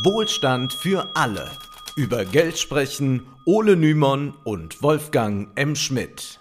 Wohlstand für alle. Über Geld sprechen Ole Nymon und Wolfgang M. Schmidt.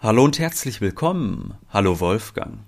Hallo und herzlich willkommen. Hallo Wolfgang.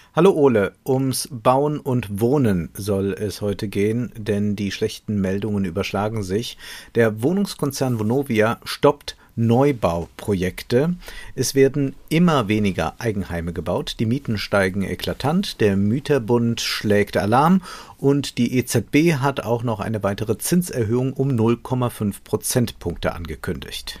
Hallo Ole, ums Bauen und Wohnen soll es heute gehen, denn die schlechten Meldungen überschlagen sich. Der Wohnungskonzern Vonovia stoppt Neubauprojekte. Es werden immer weniger Eigenheime gebaut, die Mieten steigen eklatant, der Mieterbund schlägt Alarm und die EZB hat auch noch eine weitere Zinserhöhung um 0,5 Prozentpunkte angekündigt.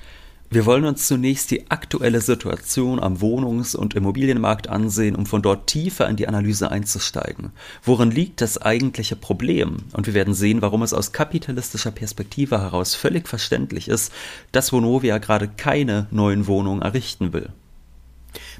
Wir wollen uns zunächst die aktuelle Situation am Wohnungs- und Immobilienmarkt ansehen, um von dort tiefer in die Analyse einzusteigen. Worin liegt das eigentliche Problem? Und wir werden sehen, warum es aus kapitalistischer Perspektive heraus völlig verständlich ist, dass Vonovia gerade keine neuen Wohnungen errichten will.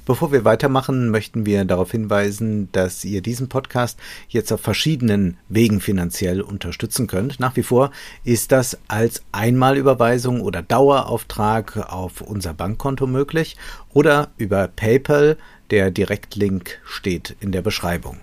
Bevor wir weitermachen, möchten wir darauf hinweisen, dass ihr diesen Podcast jetzt auf verschiedenen Wegen finanziell unterstützen könnt. Nach wie vor ist das als Einmalüberweisung oder Dauerauftrag auf unser Bankkonto möglich oder über PayPal. Der Direktlink steht in der Beschreibung.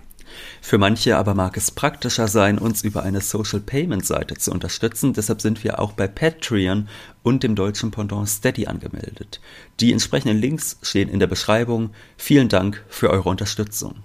Für manche aber mag es praktischer sein, uns über eine Social Payment Seite zu unterstützen. Deshalb sind wir auch bei Patreon und dem deutschen Pendant Steady angemeldet. Die entsprechenden Links stehen in der Beschreibung. Vielen Dank für eure Unterstützung.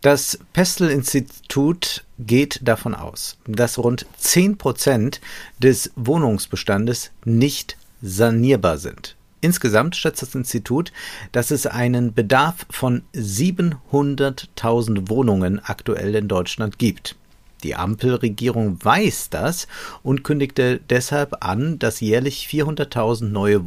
Das Pestel-Institut geht davon aus, dass rund 10 Prozent des Wohnungsbestandes nicht sanierbar sind. Insgesamt schätzt das Institut, dass es einen Bedarf von 700.000 Wohnungen aktuell in Deutschland gibt. Die Ampelregierung weiß das und kündigte deshalb an, dass jährlich 400.000 neue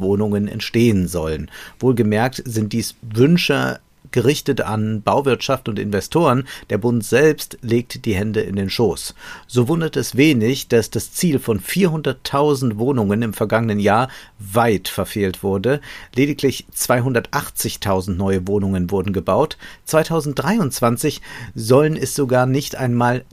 Wohnungen entstehen sollen. Wohlgemerkt sind dies Wünsche gerichtet an Bauwirtschaft und Investoren, der Bund selbst legt die Hände in den Schoß. So wundert es wenig, dass das Ziel von 400.000 Wohnungen im vergangenen Jahr weit verfehlt wurde. Lediglich 280.000 neue Wohnungen wurden gebaut. 2023 sollen es sogar nicht einmal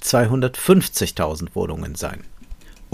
250.000 Wohnungen sein.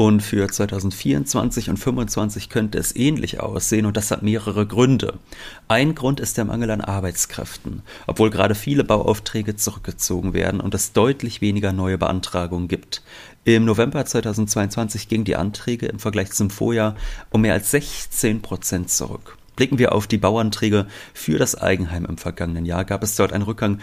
Und für 2024 und 2025 könnte es ähnlich aussehen und das hat mehrere Gründe. Ein Grund ist der Mangel an Arbeitskräften, obwohl gerade viele Bauaufträge zurückgezogen werden und es deutlich weniger neue Beantragungen gibt. Im November 2022 gingen die Anträge im Vergleich zum Vorjahr um mehr als 16 Prozent zurück. Blicken wir auf die Bauanträge für das Eigenheim im vergangenen Jahr, gab es dort einen Rückgang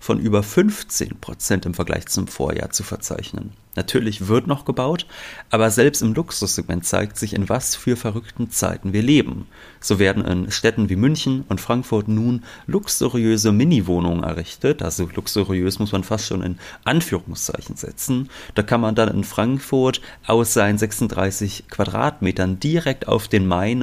von über 15 Prozent im Vergleich zum Vorjahr zu verzeichnen. Natürlich wird noch gebaut, aber selbst im Luxussegment zeigt sich, in was für verrückten Zeiten wir leben. So werden in Städten wie München und Frankfurt nun luxuriöse Mini-Wohnungen errichtet. Also luxuriös muss man fast schon in Anführungszeichen setzen. Da kann man dann in Frankfurt aus seinen 36 Quadratmetern direkt auf den Main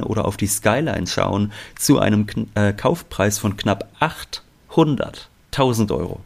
oder auf die Skyline schauen zu einem äh, Kaufpreis von knapp 800.000 Euro.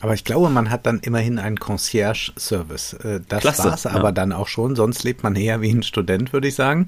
Aber ich glaube, man hat dann immerhin einen Concierge-Service. Äh, das Klasse, war's ja. aber dann auch schon. Sonst lebt man eher wie ein Student, würde ich sagen.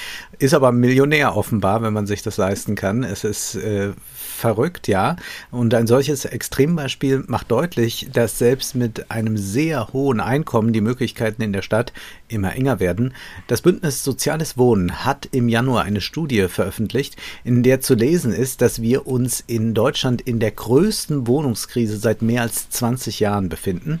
Ist aber Millionär offenbar, wenn man sich das leisten kann. Es ist äh, verrückt, ja. Und ein solches Extrembeispiel macht deutlich, dass selbst mit einem sehr hohen Einkommen die Möglichkeiten in der Stadt immer enger werden. Das Bündnis Soziales Wohnen hat im Januar eine Studie veröffentlicht, in der zu lesen ist, dass wir uns in Deutschland in der größten Wohnungskrise seit mehr als 20 Jahren befinden.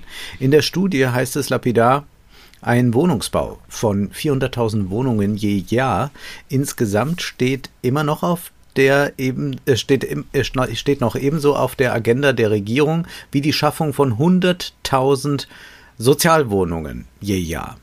In der Studie heißt es lapidar, ein Wohnungsbau von 400.000 Wohnungen je Jahr insgesamt steht immer noch auf der eben steht, steht noch ebenso auf der Agenda der Regierung wie die Schaffung von 100.000 Sozialwohnungen je Jahr.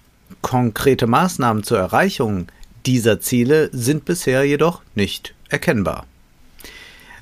Konkrete Maßnahmen zur Erreichung dieser Ziele sind bisher jedoch nicht erkennbar.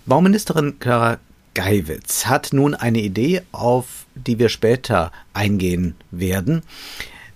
Bauministerin Clara Geiwitz hat nun eine Idee, auf die wir später eingehen werden.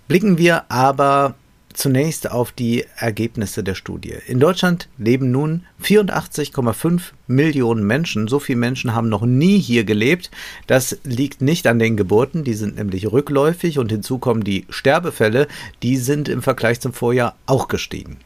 Blicken wir aber zunächst auf die Ergebnisse der Studie. In Deutschland leben nun 84,5 Millionen Menschen. So viele Menschen haben noch nie hier gelebt. Das liegt nicht an den Geburten, die sind nämlich rückläufig und hinzu kommen die Sterbefälle, die sind im Vergleich zum Vorjahr auch gestiegen.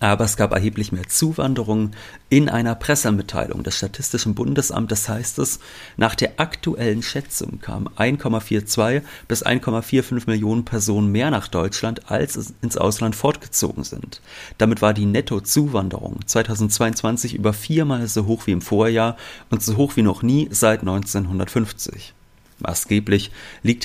Aber es gab erheblich mehr Zuwanderung. In einer Pressemitteilung des Statistischen Bundesamtes heißt es, nach der aktuellen Schätzung kamen 1,42 bis 1,45 Millionen Personen mehr nach Deutschland, als ins Ausland fortgezogen sind. Damit war die Nettozuwanderung 2022 über viermal so hoch wie im Vorjahr und so hoch wie noch nie seit 1950. Maßgeblich liegt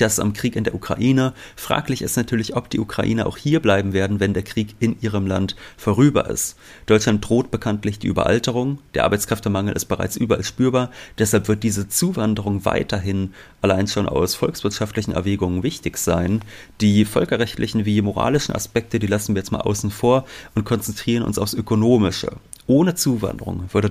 das am Krieg in der Ukraine. Fraglich ist natürlich, ob die Ukrainer auch hier bleiben werden, wenn der Krieg in ihrem Land vorüber ist. Deutschland droht bekanntlich die Überalterung. Der Arbeitskräftemangel ist bereits überall spürbar. Deshalb wird diese Zuwanderung weiterhin allein schon aus volkswirtschaftlichen Erwägungen wichtig sein. Die völkerrechtlichen wie moralischen Aspekte, die lassen wir jetzt mal außen vor und konzentrieren uns aufs Ökonomische. Ohne Zuwanderung würde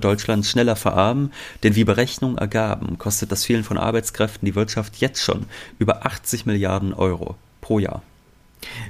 Deutschland schneller verarmen, denn wie Berechnungen ergaben, kostet das Fehlen von Arbeitskräften die Wirtschaft jetzt schon über 80 Milliarden Euro pro Jahr.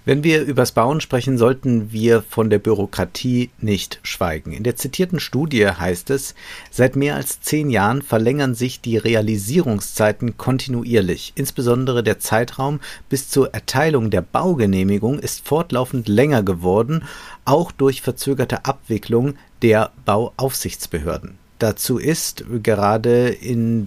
Wenn wir übers Bauen sprechen, sollten wir von der Bürokratie nicht schweigen. In der zitierten Studie heißt es, seit mehr als zehn Jahren verlängern sich die Realisierungszeiten kontinuierlich. Insbesondere der Zeitraum bis zur Erteilung der Baugenehmigung ist fortlaufend länger geworden, auch durch verzögerte Abwicklung der Bauaufsichtsbehörden. Dazu ist gerade in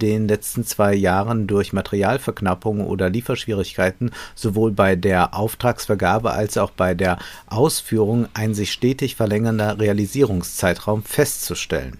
den letzten zwei Jahren durch Materialverknappung oder Lieferschwierigkeiten sowohl bei der Auftragsvergabe als auch bei der Ausführung ein sich stetig verlängernder Realisierungszeitraum festzustellen.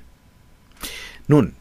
Nun,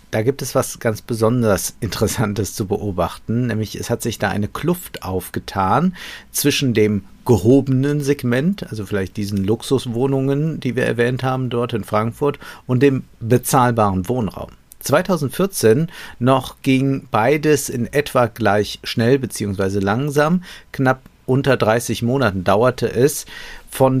da gibt es was ganz besonders Interessantes zu beobachten, nämlich es hat sich da eine Kluft aufgetan zwischen dem gehobenen Segment, also vielleicht diesen Luxuswohnungen, die wir erwähnt haben dort in Frankfurt, und dem bezahlbaren Wohnraum. 2014 noch ging beides in etwa gleich schnell bzw. langsam. Knapp unter 30 Monaten dauerte es von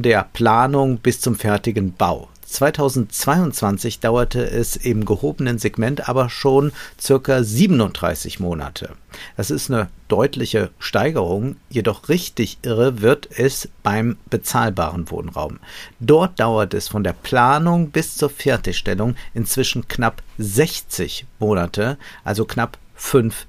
der Planung bis zum fertigen Bau. 2022 dauerte es im gehobenen Segment aber schon circa 37 Monate. Das ist eine deutliche Steigerung, jedoch richtig irre wird es beim bezahlbaren Wohnraum. Dort dauert es von der Planung bis zur Fertigstellung inzwischen knapp 60 Monate, also knapp fünf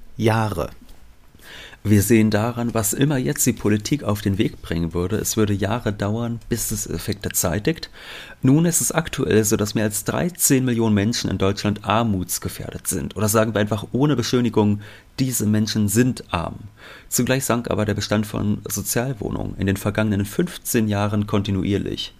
Jahre. Wir sehen daran, was immer jetzt die Politik auf den Weg bringen würde. Es würde Jahre dauern, bis es Effekte zeitigt. Nun ist es aktuell so, dass mehr als 13 Millionen Menschen in Deutschland armutsgefährdet sind. Oder sagen wir einfach ohne Beschönigung, diese Menschen sind arm. Zugleich sank aber der Bestand von Sozialwohnungen in den vergangenen 15 Jahren kontinuierlich.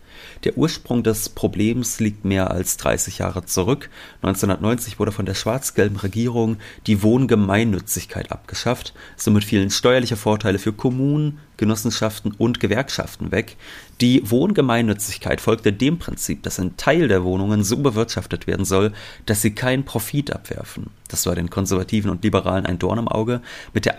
Der Ursprung des Problems liegt mehr als 30 Jahre zurück. 1990 wurde von der schwarz-gelben Regierung die Wohngemeinnützigkeit abgeschafft. Somit fielen steuerliche Vorteile für Kommunen, Genossenschaften und Gewerkschaften weg. Die Wohngemeinnützigkeit folgte dem Prinzip, dass ein Teil der Wohnungen so bewirtschaftet werden soll, dass sie keinen Profit abwerfen. Das war den Konservativen und Liberalen ein Dorn im Auge. Mit der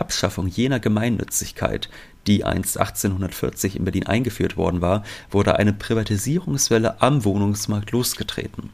Abschaffung jener Gemeinnützigkeit, die einst 1840 in Berlin eingeführt worden war, wurde eine Privatisierungswelle am Wohnungsmarkt losgetreten.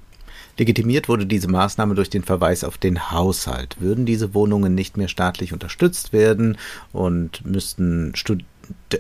Legitimiert wurde diese Maßnahme durch den Verweis auf den Haushalt. Würden diese Wohnungen nicht mehr staatlich unterstützt werden und müssten Stud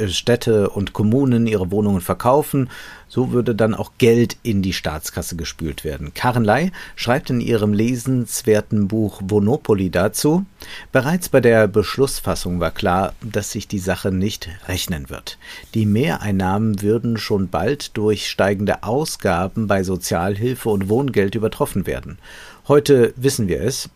Städte und Kommunen ihre Wohnungen verkaufen, so würde dann auch Geld in die Staatskasse gespült werden. Karen Ley schreibt in ihrem lesenswerten Buch Wonopoly dazu, bereits bei der Beschlussfassung war klar, dass sich die Sache nicht rechnen wird. Die Mehreinnahmen würden schon bald durch steigende Ausgaben bei Sozialhilfe und Wohngeld übertroffen werden. Heute wissen wir es,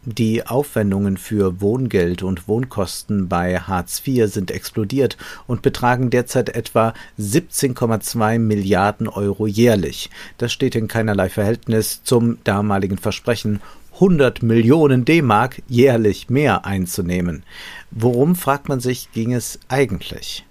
die Aufwendungen für Wohngeld und Wohnkosten bei Hartz IV sind explodiert und betragen derzeit etwa 17,2 Milliarden Euro jährlich. Das steht in keinerlei Verhältnis zum damaligen Versprechen, 100 Millionen D-Mark jährlich mehr einzunehmen. Worum, fragt man sich, ging es eigentlich?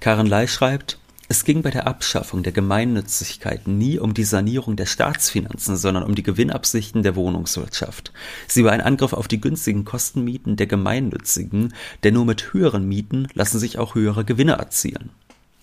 Karen Ley schreibt, es ging bei der Abschaffung der Gemeinnützigkeit nie um die Sanierung der Staatsfinanzen, sondern um die Gewinnabsichten der Wohnungswirtschaft. Sie war ein Angriff auf die günstigen Kostenmieten der Gemeinnützigen, denn nur mit höheren Mieten lassen sich auch höhere Gewinne erzielen.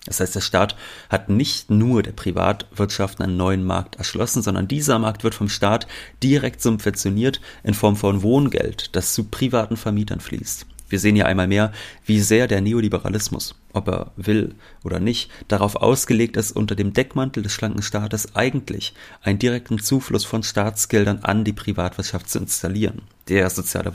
Das heißt, der Staat hat nicht nur der Privatwirtschaft einen neuen Markt erschlossen, sondern dieser Markt wird vom Staat direkt subventioniert in Form von Wohngeld, das zu privaten Vermietern fließt. Wir sehen hier einmal mehr, wie sehr der Neoliberalismus, ob er will oder nicht, darauf ausgelegt ist, unter dem Deckmantel des schlanken Staates eigentlich einen direkten Zufluss von Staatsgeldern an die Privatwirtschaft zu installieren. Der soziale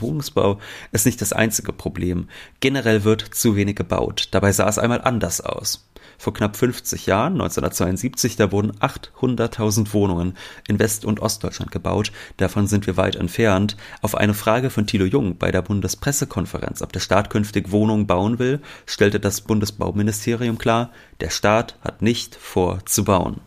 Wohnungsbau ist nicht das einzige Problem. Generell wird zu wenig gebaut. Dabei sah es einmal anders aus vor knapp 50 Jahren, 1972, da wurden 800.000 Wohnungen in West- und Ostdeutschland gebaut. Davon sind wir weit entfernt. Auf eine Frage von Thilo Jung bei der Bundespressekonferenz, ob der Staat künftig Wohnungen bauen will, stellte das Bundesbauministerium klar, der Staat hat nicht vor zu bauen.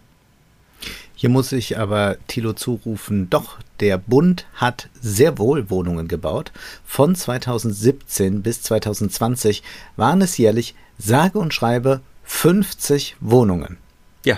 Hier muss ich aber Thilo zurufen, doch, der Bund hat sehr wohl Wohnungen gebaut. Von 2017 bis 2020 waren es jährlich sage und schreibe 50 Wohnungen. Ja,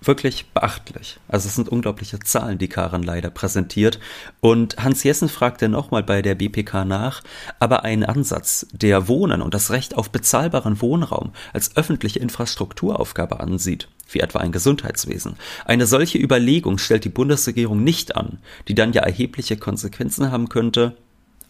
wirklich beachtlich. Also es sind unglaubliche Zahlen, die Karen leider präsentiert. Und Hans Jessen fragte nochmal bei der BPK nach, aber ein Ansatz, der Wohnen und das Recht auf bezahlbaren Wohnraum als öffentliche Infrastrukturaufgabe ansieht, wie etwa ein Gesundheitswesen. Eine solche Überlegung stellt die Bundesregierung nicht an, die dann ja erhebliche Konsequenzen haben könnte,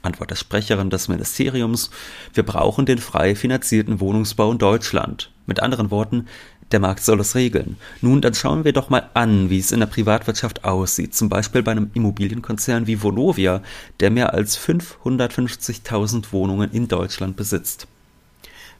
Antwort der Sprecherin des Ministeriums, wir brauchen den frei finanzierten Wohnungsbau in Deutschland. Mit anderen Worten, der Markt soll es regeln. Nun, dann schauen wir doch mal an, wie es in der Privatwirtschaft aussieht. Zum Beispiel bei einem Immobilienkonzern wie Vonovia, der mehr als 550.000 Wohnungen in Deutschland besitzt.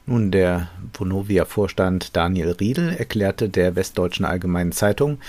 Nun, der Vonovia-Vorstand Daniel Riedel erklärte der Westdeutschen Allgemeinen Zeitung,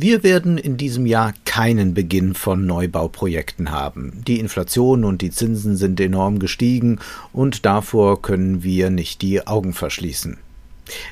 wir werden in diesem Jahr keinen Beginn von Neubauprojekten haben. Die Inflation und die Zinsen sind enorm gestiegen und davor können wir nicht die Augen verschließen.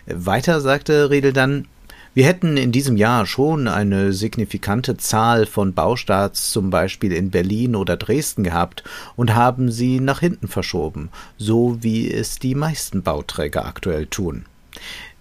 Weiter sagte Riedel dann, wir hätten in diesem Jahr schon eine signifikante Zahl von Baustarts zum Beispiel in Berlin oder Dresden gehabt und haben sie nach hinten verschoben, so wie es die meisten Bauträger aktuell tun.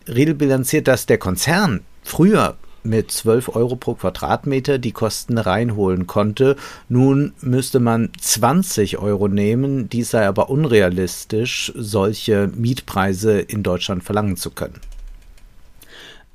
Riedel bilanziert, dass der Konzern früher mit 12 Euro pro Quadratmeter die Kosten reinholen konnte. Nun müsste man 20 Euro nehmen, dies sei aber unrealistisch, solche Mietpreise in Deutschland verlangen zu können.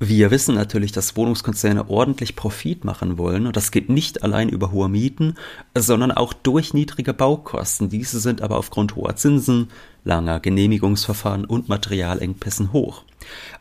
Wir wissen natürlich, dass Wohnungskonzerne ordentlich Profit machen wollen und das geht nicht allein über hohe Mieten, sondern auch durch niedrige Baukosten. Diese sind aber aufgrund hoher Zinsen, langer Genehmigungsverfahren und Materialengpässen hoch.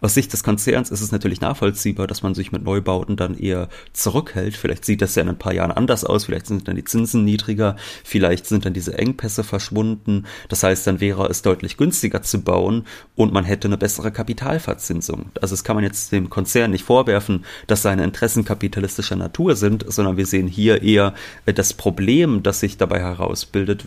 Aus Sicht des Konzerns ist es natürlich nachvollziehbar, dass man sich mit Neubauten dann eher zurückhält. Vielleicht sieht das ja in ein paar Jahren anders aus, vielleicht sind dann die Zinsen niedriger, vielleicht sind dann diese Engpässe verschwunden. Das heißt, dann wäre es deutlich günstiger zu bauen und man hätte eine bessere Kapitalverzinsung. Also das kann man jetzt dem Konzern nicht vorwerfen, dass seine Interessen kapitalistischer Natur sind, sondern wir sehen hier eher das Problem, das sich dabei herausbildet,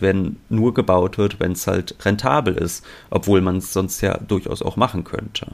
wenn nur gebaut wird, wenn es halt rentabel ist, obwohl man es sonst ja durchaus auch machen könnte.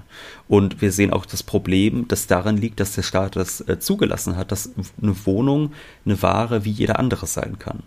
Und wir sehen auch das Problem, das darin liegt, dass der Staat das äh, zugelassen hat, dass eine Wohnung eine Ware wie jeder andere sein kann.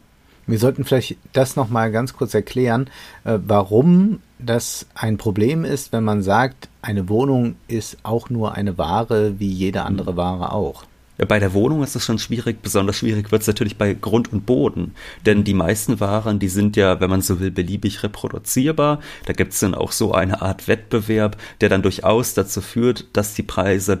Wir sollten vielleicht das nochmal ganz kurz erklären, äh, warum das ein Problem ist, wenn man sagt, eine Wohnung ist auch nur eine Ware wie jede andere Ware auch. Bei der Wohnung ist es schon schwierig, besonders schwierig wird es natürlich bei Grund und Boden. Denn die meisten Waren, die sind ja, wenn man so will, beliebig reproduzierbar. Da gibt es dann auch so eine Art Wettbewerb, der dann durchaus dazu führt, dass die Preise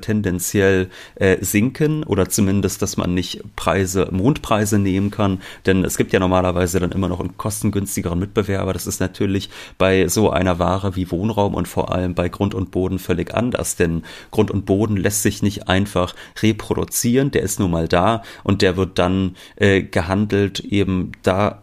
tendenziell äh, sinken oder zumindest, dass man nicht Preise, Mondpreise nehmen kann. Denn es gibt ja normalerweise dann immer noch einen kostengünstigeren Mitbewerber. Das ist natürlich bei so einer Ware wie Wohnraum und vor allem bei Grund und Boden völlig anders. Denn Grund und Boden lässt sich nicht einfach reproduzieren produzieren, der ist nun mal da und der wird dann äh, gehandelt eben da,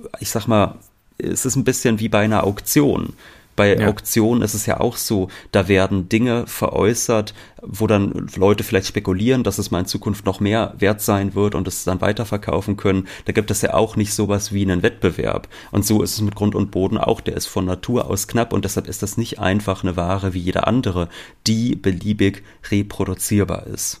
ich sag mal, es ist ein bisschen wie bei einer Auktion. Bei ja. Auktionen ist es ja auch so, da werden Dinge veräußert, wo dann Leute vielleicht spekulieren, dass es mal in Zukunft noch mehr wert sein wird und es dann weiterverkaufen können. Da gibt es ja auch nicht sowas wie einen Wettbewerb. Und so ist es mit Grund und Boden auch. Der ist von Natur aus knapp und deshalb ist das nicht einfach eine Ware wie jede andere, die beliebig reproduzierbar ist.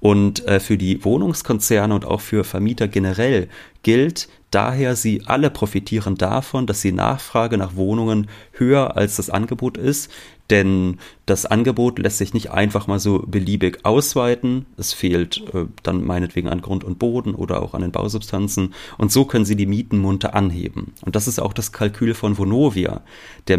Und äh, für die Wohnungskonzerne und auch für Vermieter generell gilt daher, sie alle profitieren davon, dass die Nachfrage nach Wohnungen höher als das Angebot ist, denn das Angebot lässt sich nicht einfach mal so beliebig ausweiten. Es fehlt äh, dann meinetwegen an Grund und Boden oder auch an den Bausubstanzen. Und so können sie die Mieten munter anheben. Und das ist auch das Kalkül von Vonovia. Der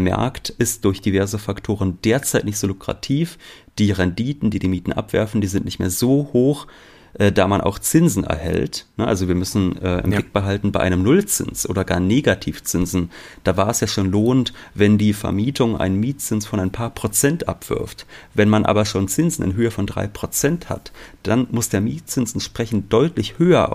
Markt ist durch diverse Faktoren derzeit nicht so lukrativ. Die Renditen, die die Mieten abwerfen, die sind nicht mehr so hoch, äh, da man auch Zinsen erhält. Ne? Also wir müssen äh, im ja. Blick behalten, bei einem Nullzins oder gar Negativzinsen, da war es ja schon lohnt, wenn die Vermietung einen Mietzins von ein paar Prozent abwirft. Wenn man aber schon Zinsen in Höhe von drei Prozent hat, dann muss der Mietzins entsprechend deutlich höher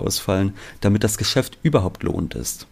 ausfallen, damit das Geschäft überhaupt lohnt ist.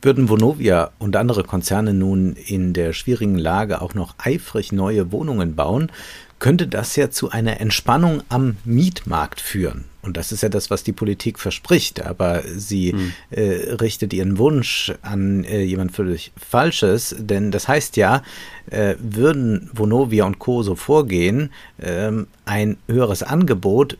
Würden Vonovia und andere Konzerne nun in der schwierigen Lage auch noch eifrig neue Wohnungen bauen, könnte das ja zu einer Entspannung am Mietmarkt führen. Und das ist ja das, was die Politik verspricht. Aber sie hm. äh, richtet ihren Wunsch an äh, jemand völlig Falsches. Denn das heißt ja, äh, würden Vonovia und Co. so vorgehen, ähm, ein höheres Angebot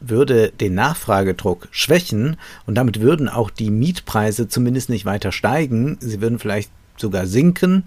würde den Nachfragedruck schwächen und damit würden auch die Mietpreise zumindest nicht weiter steigen. Sie würden vielleicht sogar sinken.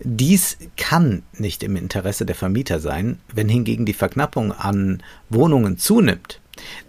Dies kann nicht im Interesse der Vermieter sein. Wenn hingegen die Verknappung an Wohnungen zunimmt,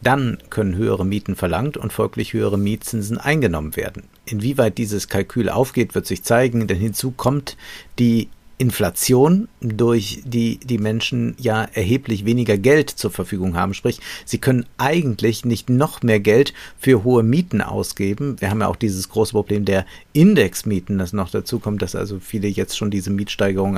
dann können höhere Mieten verlangt und folglich höhere Mietzinsen eingenommen werden. Inwieweit dieses Kalkül aufgeht, wird sich zeigen, denn hinzu kommt die Inflation, durch die die Menschen ja erheblich weniger Geld zur Verfügung haben. Sprich, sie können eigentlich nicht noch mehr Geld für hohe Mieten ausgeben. Wir haben ja auch dieses große Problem der Indexmieten, das noch dazu kommt, dass also viele jetzt schon diese Mietsteigerung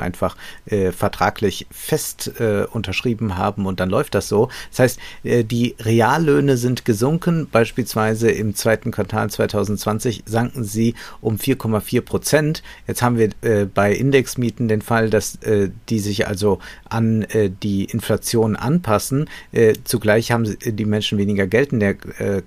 einfach äh, vertraglich fest äh, unterschrieben haben und dann läuft das so. Das heißt, äh, die Reallöhne sind gesunken. Beispielsweise im zweiten Quartal 2020 sanken sie um 4,4 Prozent. Jetzt haben wir äh, bei Indexmieten den Fall, dass äh, die sich also an äh, die Inflation anpassen. Äh, zugleich haben die Menschen weniger Geld in der äh,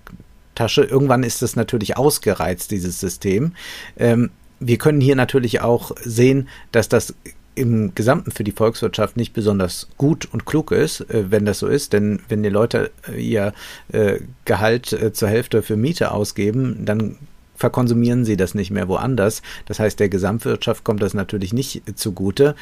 Tasche. Irgendwann ist das natürlich ausgereizt, dieses System. Ähm, wir können hier natürlich auch sehen, dass das im Gesamten für die Volkswirtschaft nicht besonders gut und klug ist, äh, wenn das so ist. Denn wenn die Leute äh, ihr äh, Gehalt zur Hälfte für Miete ausgeben, dann verkonsumieren sie das nicht mehr woanders. Das heißt, der Gesamtwirtschaft kommt das natürlich nicht zugute.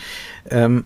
Ähm,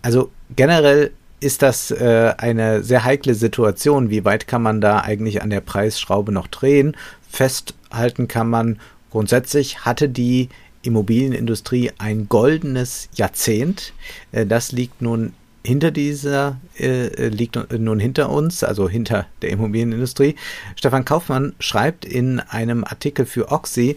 also generell ist das äh, eine sehr heikle Situation. Wie weit kann man da eigentlich an der Preisschraube noch drehen? Festhalten kann man grundsätzlich, hatte die Immobilienindustrie ein goldenes Jahrzehnt. Äh, das liegt nun hinter dieser äh, liegt nun hinter uns, also hinter der Immobilienindustrie. Stefan Kaufmann schreibt in einem Artikel für Oxy,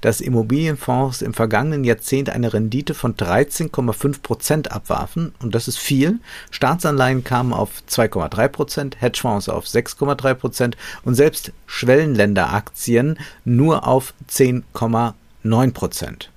dass Immobilienfonds im vergangenen Jahrzehnt eine Rendite von 13,5 Prozent abwarfen und das ist viel. Staatsanleihen kamen auf 2,3 Prozent, Hedgefonds auf 6,3 Prozent und selbst Schwellenländeraktien nur auf 10,9 Prozent.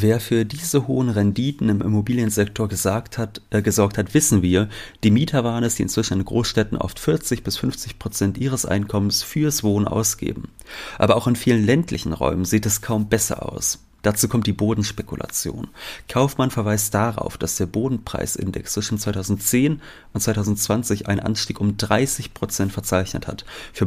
Wer für diese hohen Renditen im Immobiliensektor gesagt hat, äh, gesorgt hat, wissen wir. Die Mieter waren es, die inzwischen in Großstädten oft 40 bis 50 Prozent ihres Einkommens fürs Wohnen ausgeben. Aber auch in vielen ländlichen Räumen sieht es kaum besser aus. Dazu kommt die Bodenspekulation. Kaufmann verweist darauf, dass der Bodenpreisindex zwischen 2010 und 2020 einen Anstieg um 30 Prozent verzeichnet hat. Für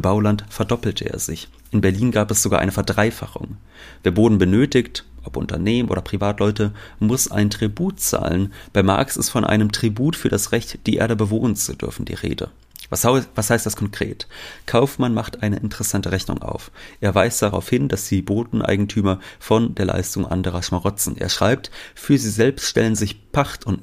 Bauland verdoppelte er sich. In Berlin gab es sogar eine Verdreifachung. Wer Boden benötigt, ob Unternehmen oder Privatleute, muss ein Tribut zahlen. Bei Marx ist von einem Tribut für das Recht, die Erde bewohnen zu dürfen, die Rede. Was, was heißt das konkret? Kaufmann macht eine interessante Rechnung auf. Er weist darauf hin, dass die Bodeneigentümer von der Leistung anderer schmarotzen. Er schreibt, für sie selbst stellen sich Pacht und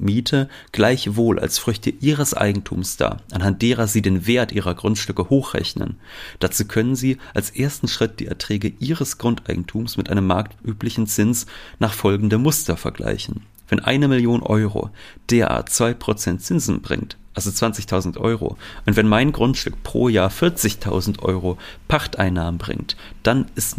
Miete gleichwohl als Früchte ihres Eigentums dar, anhand derer sie den Wert ihrer Grundstücke hochrechnen. Dazu können sie als ersten Schritt die Erträge ihres Grundeigentums mit einem marktüblichen Zins nach folgendem Muster vergleichen. Wenn eine Million Euro derart zwei Prozent Zinsen bringt, also 20.000 Euro. Und wenn mein Grundstück pro Jahr 40.000 Euro Pachteinnahmen bringt, dann ist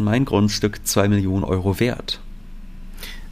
mein Grundstück 2 Millionen Euro wert.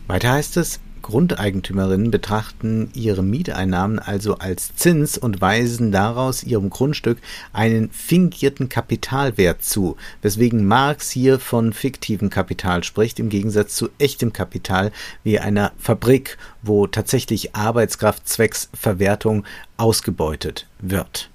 Weiter heißt es, Grundeigentümerinnen betrachten ihre Mieteinnahmen also als Zins und weisen daraus ihrem Grundstück einen fingierten Kapitalwert zu, weswegen Marx hier von fiktivem Kapital spricht, im Gegensatz zu echtem Kapital wie einer Fabrik, wo tatsächlich Arbeitskraft zwecks Verwertung ausgebeutet wird.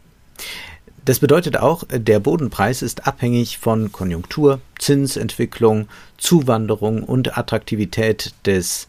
Das bedeutet auch, der Bodenpreis ist abhängig von Konjunktur, Zinsentwicklung, Zuwanderung und Attraktivität des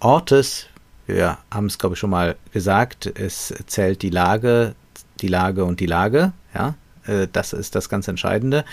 Ortes, wir haben es glaube ich schon mal gesagt, es zählt die Lage, die Lage und die Lage, ja, äh, das ist das ganz Entscheidende.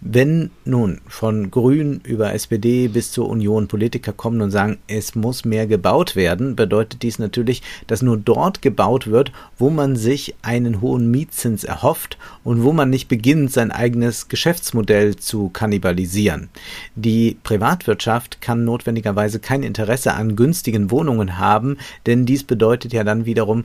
Wenn nun von Grün über SPD bis zur Union Politiker kommen und sagen, es muss mehr gebaut werden, bedeutet dies natürlich, dass nur dort gebaut wird, wo man sich einen hohen Mietzins erhofft und wo man nicht beginnt, sein eigenes Geschäftsmodell zu kannibalisieren. Die Privatwirtschaft kann notwendigerweise kein Interesse an günstigen Wohnungen haben, denn dies bedeutet ja dann wiederum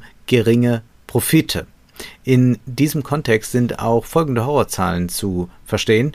geringe Profite. In diesem Kontext sind auch folgende Horrorzahlen zu verstehen.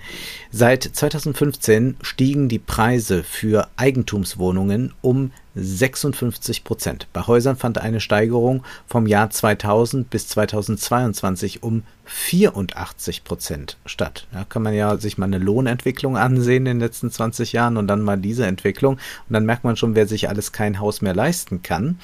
Seit 2015 stiegen die Preise für Eigentumswohnungen um 56 Prozent. Bei Häusern fand eine Steigerung vom Jahr 2000 bis 2022 um 84 Prozent statt. Da kann man ja sich mal eine Lohnentwicklung ansehen in den letzten 20 Jahren und dann mal diese Entwicklung. Und dann merkt man schon, wer sich alles kein Haus mehr leisten kann.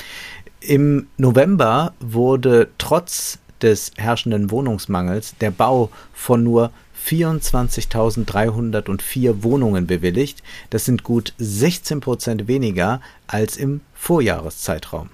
Im November wurde trotz des herrschenden Wohnungsmangels der Bau von nur 24.304 Wohnungen bewilligt. Das sind gut 16 Prozent weniger als im Vorjahreszeitraum.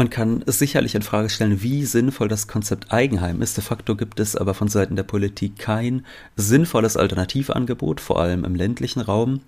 Man kann sicherlich in Frage stellen, wie sinnvoll das Konzept Eigenheim ist. De facto gibt es aber von Seiten der Politik kein sinnvolles Alternativangebot, vor allem im ländlichen Raum.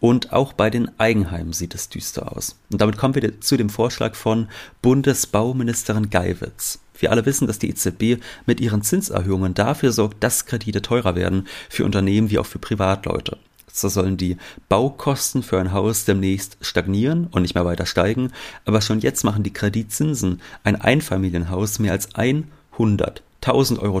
Und auch bei den Eigenheimen sieht es düster aus. Und damit kommen wir zu dem Vorschlag von Bundesbauministerin Geiwitz. Wir alle wissen, dass die EZB mit ihren Zinserhöhungen dafür sorgt, dass Kredite teurer werden für Unternehmen wie auch für Privatleute. So sollen die Baukosten für ein Haus demnächst stagnieren und nicht mehr weiter steigen, aber schon jetzt machen die Kreditzinsen ein Einfamilienhaus mehr als 100 1000 Euro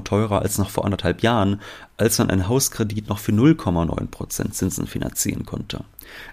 teurer als noch vor anderthalb Jahren, als man einen Hauskredit noch für 0,9 Prozent Zinsen finanzieren konnte.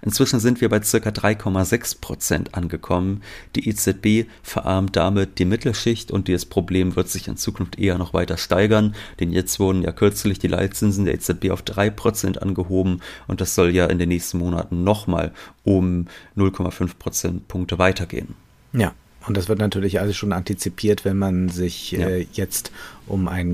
Inzwischen sind wir bei circa 3,6 Prozent angekommen. Die EZB verarmt damit die Mittelschicht und dieses Problem wird sich in Zukunft eher noch weiter steigern, denn jetzt wurden ja kürzlich die Leitzinsen der EZB auf 3 Prozent angehoben und das soll ja in den nächsten Monaten nochmal um 0,5 Prozentpunkte weitergehen. Ja, und das wird natürlich alles schon antizipiert, wenn man sich ja. äh, jetzt um einen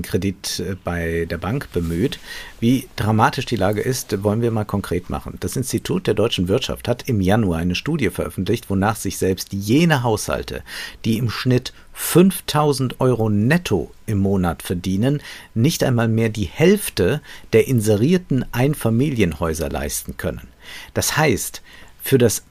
Kredit äh, bei der Bank bemüht. Wie dramatisch die Lage ist, wollen wir mal konkret machen. Das Institut der deutschen Wirtschaft hat im Januar eine Studie veröffentlicht, wonach sich selbst jene Haushalte, die im Schnitt 5000 Euro netto im Monat verdienen, nicht einmal mehr die Hälfte der inserierten Einfamilienhäuser leisten können. Das heißt, für das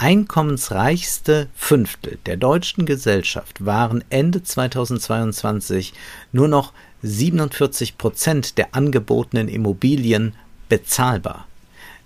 einkommensreichste Fünftel der deutschen Gesellschaft waren Ende 2022 nur noch 47 Prozent der angebotenen Immobilien bezahlbar.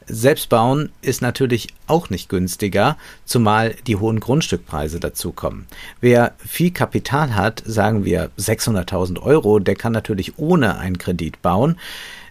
Selbstbauen ist natürlich auch nicht günstiger, zumal die hohen Grundstückpreise dazukommen. Wer viel Kapital hat, sagen wir 600.000 Euro, der kann natürlich ohne einen Kredit bauen.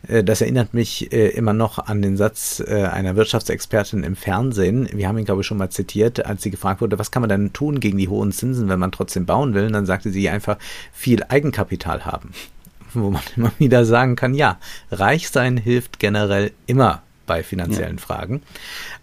Äh, das erinnert mich äh, immer noch an den Satz äh, einer Wirtschaftsexpertin im Fernsehen. Wir haben ihn, glaube ich, schon mal zitiert, als sie gefragt wurde, was kann man denn tun gegen die hohen Zinsen, wenn man trotzdem bauen will? Und dann sagte sie einfach viel Eigenkapital haben. Wo man immer wieder sagen kann, ja, reich sein hilft generell immer bei finanziellen ja. Fragen.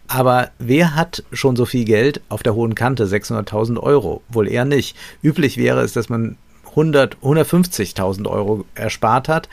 Aber wer hat schon so viel Geld auf der hohen Kante? 600.000 Euro? Wohl eher nicht. Üblich wäre es, dass man 100, 150.000 Euro erspart hat.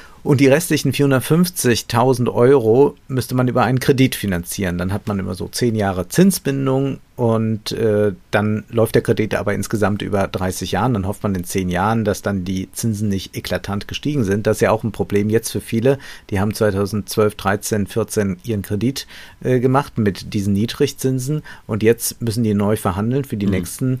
Und die restlichen 450.000 Euro müsste man über einen Kredit finanzieren. Dann hat man immer so zehn Jahre Zinsbindung und äh, dann läuft der Kredit aber insgesamt über 30 Jahren. Dann hofft man in zehn Jahren, dass dann die Zinsen nicht eklatant gestiegen sind. Das ist ja auch ein Problem jetzt für viele. Die haben 2012, 13, 14 ihren Kredit äh, gemacht mit diesen Niedrigzinsen und jetzt müssen die neu verhandeln für die mhm. nächsten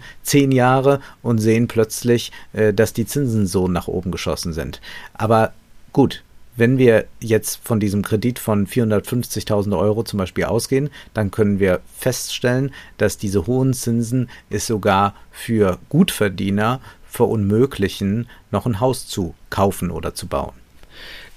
zehn Jahre und sehen plötzlich, äh, dass die Zinsen so nach oben geschossen sind. Aber Gut, wenn wir jetzt von diesem Kredit von 450.000 Euro zum Beispiel ausgehen, dann können wir feststellen, dass diese hohen Zinsen es sogar für Gutverdiener verunmöglichen, noch ein Haus zu kaufen oder zu bauen.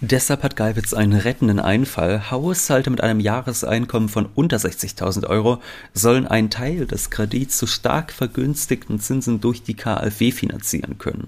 Deshalb hat Geiwitz einen rettenden Einfall. Haushalte mit einem Jahreseinkommen von unter 60.000 Euro sollen einen Teil des Kredits zu stark vergünstigten Zinsen durch die KfW finanzieren können.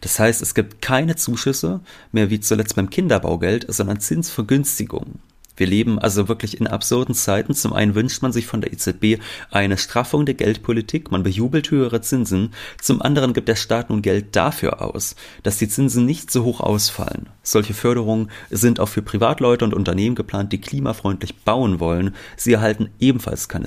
Das heißt, es gibt keine Zuschüsse mehr wie zuletzt beim Kinderbaugeld, sondern Zinsvergünstigungen. Wir leben also wirklich in absurden Zeiten. Zum einen wünscht man sich von der EZB eine Straffung der Geldpolitik, man bejubelt höhere Zinsen. Zum anderen gibt der Staat nun Geld dafür aus, dass die Zinsen nicht so hoch ausfallen. Solche Förderungen sind auch für Privatleute und Unternehmen geplant, die klimafreundlich bauen wollen. Sie erhalten ebenfalls keine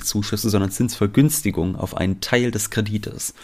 Zuschüsse, sondern Zinsvergünstigungen auf einen Teil des Kredites.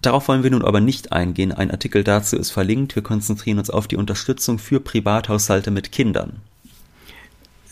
Darauf wollen wir nun aber nicht eingehen. Ein Artikel dazu ist verlinkt. Wir konzentrieren uns auf die Unterstützung für Privathaushalte mit Kindern.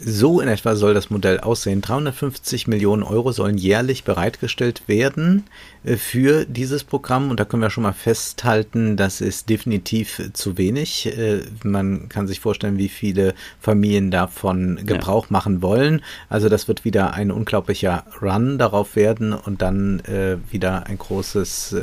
So in etwa soll das Modell aussehen. 350 Millionen Euro sollen jährlich bereitgestellt werden äh, für dieses Programm. Und da können wir schon mal festhalten, das ist definitiv zu wenig. Äh, man kann sich vorstellen, wie viele Familien davon Gebrauch ja. machen wollen. Also das wird wieder ein unglaublicher Run darauf werden und dann äh, wieder ein großes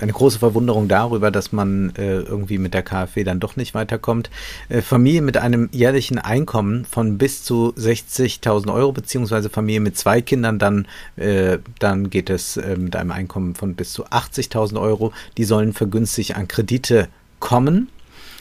eine große Verwunderung darüber, dass man äh, irgendwie mit der KfW dann doch nicht weiterkommt. Äh, Familie mit einem jährlichen Einkommen von bis zu 60.000 Euro, beziehungsweise Familie mit zwei Kindern, dann, äh, dann geht es äh, mit einem Einkommen von bis zu 80.000 Euro. Die sollen vergünstigt an Kredite kommen.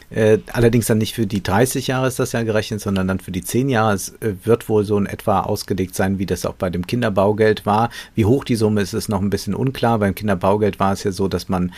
Äh, allerdings dann nicht für die 30 Jahre ist das ja gerechnet, sondern dann für die 10 Jahre. Es äh, wird wohl so in etwa ausgelegt sein, wie das auch bei dem Kinderbaugeld war. Wie hoch die Summe ist, ist noch ein bisschen unklar. Beim Kinderbaugeld war es ja so, dass man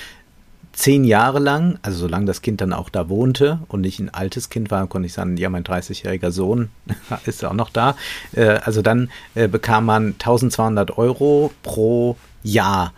zehn Jahre lang, also solange das Kind dann auch da wohnte und nicht ein altes Kind war, konnte ich sagen, ja, mein 30-jähriger Sohn ist auch noch da. Äh, also dann äh, bekam man 1200 Euro pro Jahr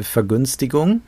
Vergünstigung.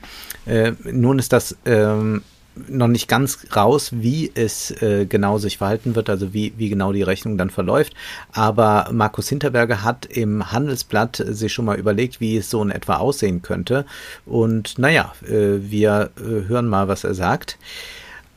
Nun ist das ähm, noch nicht ganz raus, wie es äh, genau sich verhalten wird, also wie, wie genau die Rechnung dann verläuft. Aber Markus Hinterberger hat im Handelsblatt sich schon mal überlegt, wie es so in etwa aussehen könnte. Und naja, äh, wir äh, hören mal, was er sagt.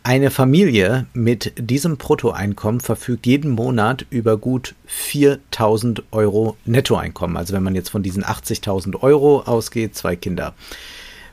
Eine Familie mit diesem Bruttoeinkommen verfügt jeden Monat über gut 4000 Euro Nettoeinkommen. Also wenn man jetzt von diesen 80.000 Euro ausgeht, zwei Kinder.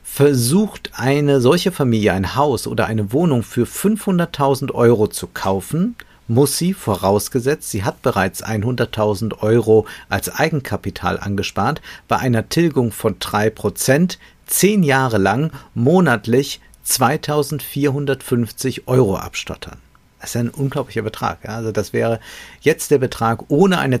Versucht eine solche Familie ein Haus oder eine Wohnung für 500.000 Euro zu kaufen, muss sie, vorausgesetzt, sie hat bereits 100.000 Euro als Eigenkapital angespart, bei einer Tilgung von 3% zehn Jahre lang monatlich 2450 Euro abstottern. Das ist ein unglaublicher Betrag. Also das wäre jetzt der Betrag ohne eine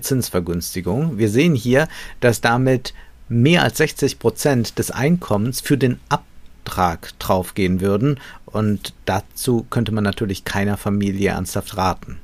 Zinsvergünstigung. Wir sehen hier, dass damit mehr als 60 Prozent des Einkommens für den Abtrag draufgehen würden. Und dazu könnte man natürlich keiner Familie ernsthaft raten.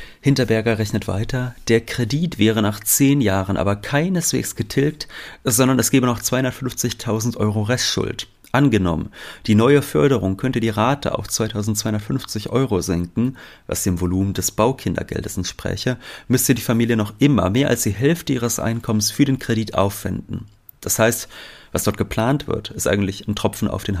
Hinterberger rechnet weiter, der Kredit wäre nach zehn Jahren aber keineswegs getilgt, sondern es gäbe noch 250.000 Euro Restschuld. Angenommen, die neue Förderung könnte die Rate auf 2250 Euro senken, was dem Volumen des Baukindergeldes entspräche, müsste die Familie noch immer mehr als die Hälfte ihres Einkommens für den Kredit aufwenden. Das heißt, was dort geplant wird, ist eigentlich ein Tropfen auf den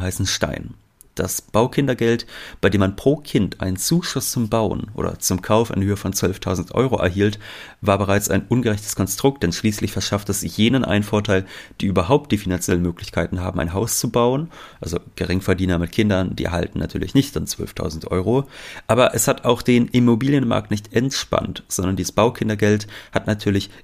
heißen Stein. Das Baukindergeld, bei dem man pro Kind einen Zuschuss zum Bauen oder zum Kauf in Höhe von 12.000 Euro erhielt, war bereits ein ungerechtes Konstrukt, denn schließlich verschafft es jenen einen Vorteil, die überhaupt die finanziellen Möglichkeiten haben, ein Haus zu bauen. Also Geringverdiener mit Kindern, die erhalten natürlich nicht dann 12.000 Euro. Aber es hat auch den Immobilienmarkt nicht entspannt, sondern dieses Baukindergeld hat natürlich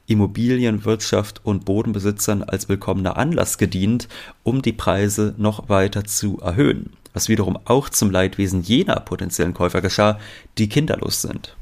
Immobilienwirtschaft und Bodenbesitzern als willkommener Anlass gedient, um die Preise noch weiter zu erhöhen was wiederum auch zum Leidwesen jener potenziellen Käufer geschah, die kinderlos sind.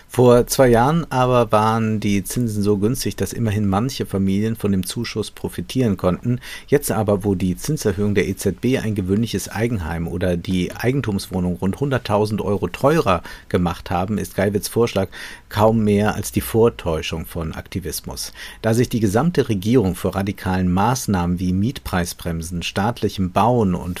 Vor zwei Jahren aber waren die Zinsen so günstig, dass immerhin manche Familien von dem Zuschuss profitieren konnten. Jetzt aber, wo die Zinserhöhung der EZB ein gewöhnliches Eigenheim oder die Eigentumswohnung rund 100.000 Euro teurer gemacht haben, ist Geiwitz Vorschlag kaum mehr als die Vortäuschung von Aktivismus. Da sich die gesamte Regierung vor radikalen Maßnahmen wie Mietpreisbremsen, staatlichem Bauen und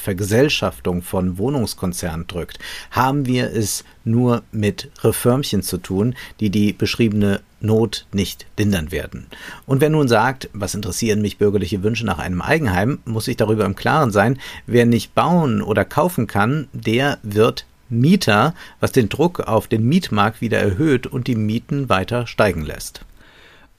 Vergesellschaftung von Wohnungskonzernen drückt, haben wir es nur mit Reformchen zu tun, die die beschriebene Not nicht lindern werden. Und wer nun sagt, was interessieren mich bürgerliche Wünsche nach einem Eigenheim, muss sich darüber im Klaren sein, wer nicht bauen oder kaufen kann, der wird Mieter, was den Druck auf den Mietmarkt wieder erhöht und die Mieten weiter steigen lässt.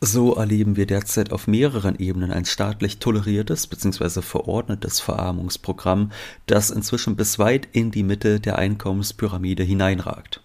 So erleben wir derzeit auf mehreren Ebenen ein staatlich toleriertes bzw. verordnetes Verarmungsprogramm, das inzwischen bis weit in die Mitte der Einkommenspyramide hineinragt.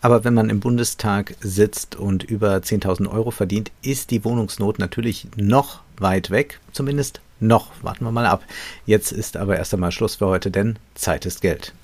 Aber wenn man im Bundestag sitzt und über 10.000 Euro verdient, ist die Wohnungsnot natürlich noch weit weg. Zumindest noch. Warten wir mal ab. Jetzt ist aber erst einmal Schluss für heute, denn Zeit ist Geld.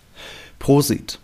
Prosit.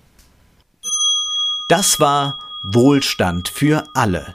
Das war Wohlstand für alle